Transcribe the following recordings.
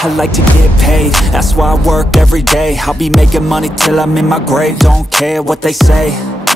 I like to get paid, that's why I work every day. I'll be making money till I'm in my grave. Don't care what they say.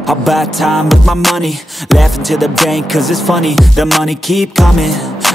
I'll buy time with my money. Laughing to the bank cause it's funny. The money keep coming,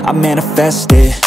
I manifest it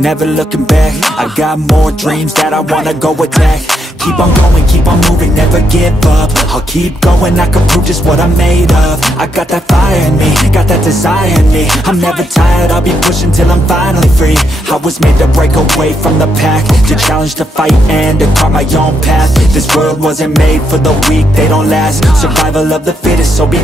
never looking back. I got more dreams that I wanna go attack. Keep on going, keep on moving, never give up. I'll keep going, I can prove just what I'm made of. I got that fire in me, got that desire in me. I'm never tired, I'll be pushing till I'm finally free. I was made to break away from the pack To challenge, to fight, and to carve my own path. This world wasn't made for the weak, they don't last. Survival of the fittest, so be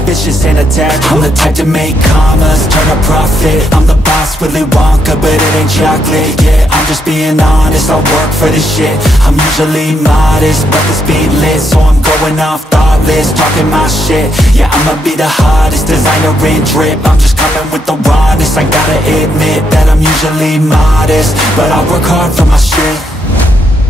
vicious and attack. I'm the type to make commas, turn a profit. I'm the boss, Willy Wonka, but it ain't chocolate Yeah, I'm just being honest, I work for this shit. I'm usually modest, but this beat lit So I'm going off thoughtless, talking my shit. Yeah, I'ma be the hottest designer in drip. I'm just coming with the rawness I gotta admit that I'm usually modest But I work hard for my shit